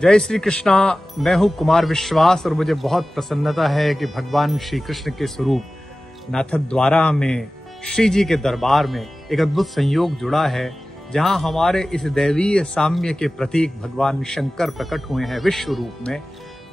जय श्री कृष्णा, मैं हूँ कुमार विश्वास और मुझे बहुत प्रसन्नता है कि भगवान श्री कृष्ण के स्वरूप नाथ द्वारा में श्री जी के दरबार में एक अद्भुत संयोग जुड़ा है, जहाँ हमारे इस दैवीय साम्य के प्रतीक भगवान शंकर प्रकट हुए हैं विश्व रूप में।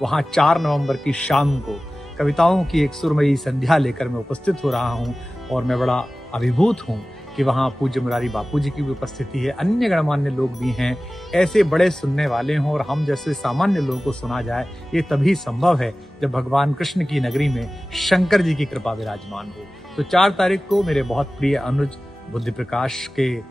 वहाँ चार नवंबर की शाम को कविताओं की एक सुरमयी संध्या लेकर मैं उपस्थित हो रहा हूँ और मैं बड़ा अभिभूत हूँ। कि वहाँ पूज्य मुरारी बापू जी की भी उपस्थिति है, अन्य गणमान्य लोग भी हैं, ऐसे बड़े सुनने वाले हों और हम जैसे सामान्य लोगों को सुना जाए, ये तभी संभव है जब भगवान कृष्ण की नगरी में शंकर जी की कृपा विराजमान हो। तो चार तारीख को मेरे बहुत प्रिय अनुज बुद्धि प्रकाश के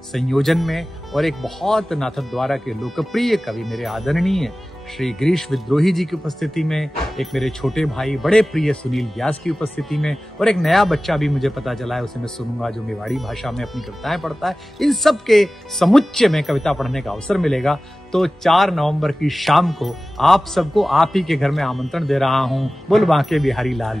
संयोजन में और एक बहुत नाथ द्वारा के लोकप्रिय कवि मेरे आदरणीय श्री गिरीश विद्रोही जी की उपस्थिति में, एक मेरे छोटे भाई, बड़े प्रिय सुनील व्यास की उपस्थिति में और एक नया बच्चा भी मुझे पता चला है, उसे मैं सुनूँगा, जो मेवाड़ी भाषा में अपनी कविताएँ पढ़ता है। इन सब के समुच्चय में कविता पढ़ने का अवसर मिलेगा। तो चार नवंबर की शाम को आप सबको आप ही के घर में आमंत्रण दे रहा हूँ। बोल बांके बिहारी लाल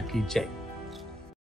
की जय।